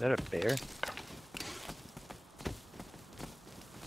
that a bear?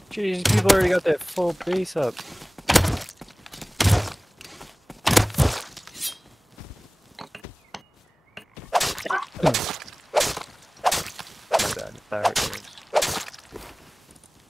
Jeez, people already got that full base up. My bad, that hurt yours.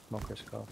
Smoker's skull.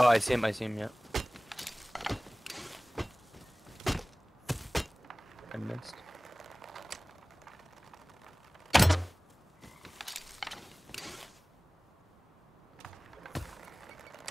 Oh, I see him, I see him, yeah. I missed.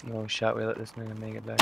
No shot, we let this nigga make it back.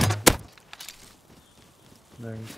Nice.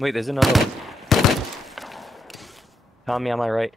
Wait, there's another one. Tommy on my right.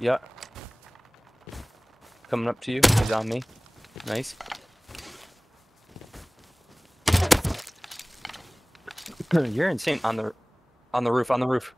Yeah. Coming up to you. He's on me. Nice. You're insane on the on the roof, on the roof.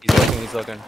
He's looking, he's looking.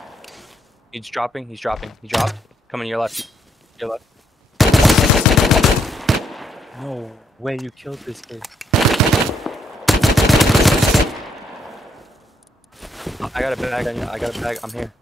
He's dropping, he's dropping. He dropped. Coming to your left. Your left. No way you killed this kid. I got a bag. I got a bag. I'm here.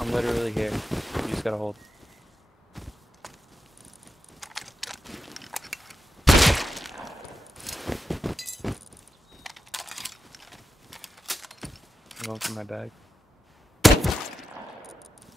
I'm literally here. You just gotta hold. I'm going for my bag.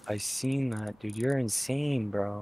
I seen that, dude. You're insane, bro.